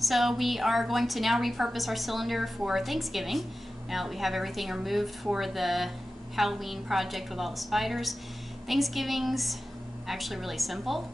So we are going to now repurpose our cylinder for Thanksgiving. Now that we have everything removed for the Halloween project with all the spiders. Thanksgiving's actually really simple.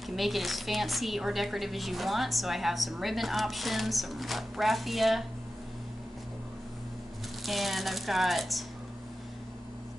You can make it as fancy or decorative as you want. So I have some ribbon options, some raffia, and I've got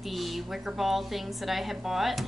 the wicker ball things that I had bought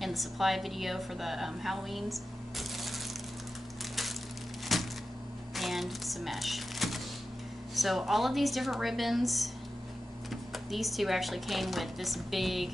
in the supply video for the um, Halloweens. And some mesh. So all of these different ribbons, these two actually came with this big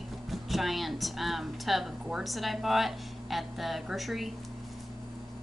giant um, tub of gourds that I bought at the grocery.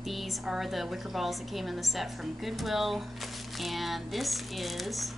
These are the wicker balls that came in the set from Goodwill. And this is,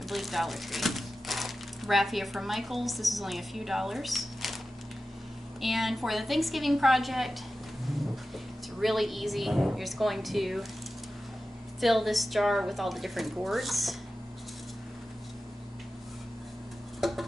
I believe, Dollar Tree. Raffia from Michaels. This is only a few dollars. And for the Thanksgiving project, it's really easy. You're just going to fill this jar with all the different gourds. And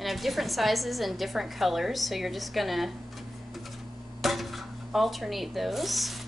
I have different sizes and different colors, so you're just gonna alternate those.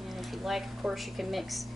And if you like, of course, you can mix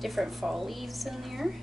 different fall leaves in there.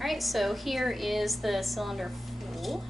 Alright, so here is the cylinder full.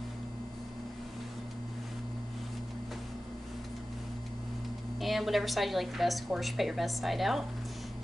And whatever side you like the best, of course, you put your best side out.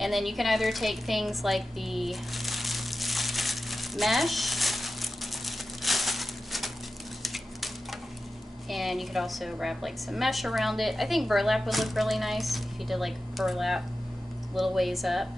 And then you can either take things like the mesh, and you could also wrap like some mesh around it. I think burlap would look really nice if you did like burlap little ways up.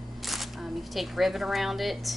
Um, you could take ribbon around it,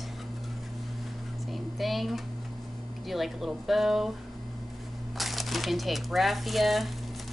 same thing. Do like a little bow. You can take raffia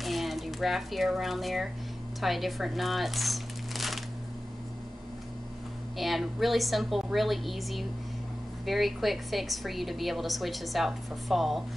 and do raffia around there, tie different knots. And really simple, really easy, very quick fix for you to be able to switch this out for fall.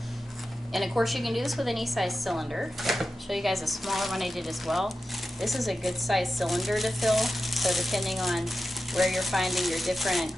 And of course you can do this with any size cylinder. I'll show you guys a smaller one I did as well. This is a good size cylinder to fill, so depending on where you're finding your different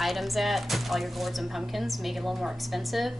items at, all your gourds and pumpkins, make it a little more expensive.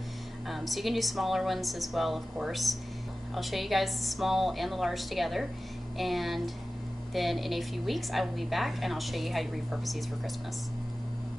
Um, so you can do smaller ones as well, of course. I'll show you guys the small and the large together. And then in a few weeks, I will be back and I'll show you how you repurpose these for Christmas.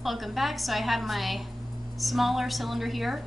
Welcome back. So I had my smaller cylinder here,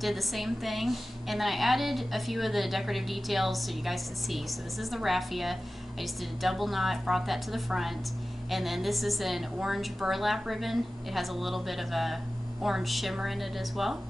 did the same thing, and then I added a few of the decorative details so you guys can see. So this is the raffia. I just did a double knot, brought that to the front, and then this is an orange burlap ribbon. It has a little bit of a orange shimmer in it as well.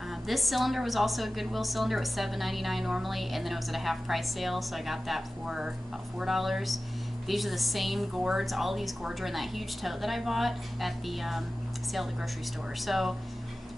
Uh, this cylinder was also a Goodwill cylinder. It was $7.99 normally, and then it was at a half price sale, so I got that for about $4. These are the same gourds. All these gourds are in that huge tote that I bought at the um, sale at the grocery store. So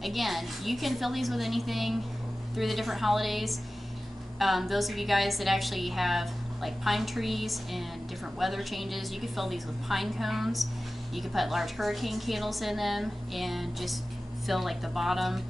again, you can fill these with anything through the different holidays. Um, those of you guys that actually have like pine trees and different weather changes, you can fill these with pine cones. You can put large hurricane candles in them and just fill like the bottom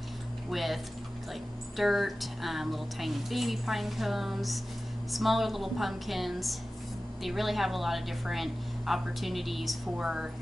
with like dirt, um, little tiny baby pine cones, smaller little pumpkins. They really have a lot of different opportunities for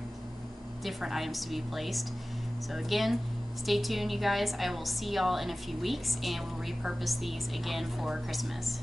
different items to be placed. So again, stay tuned you guys. I will see y'all in a few weeks and we'll repurpose these again for Christmas.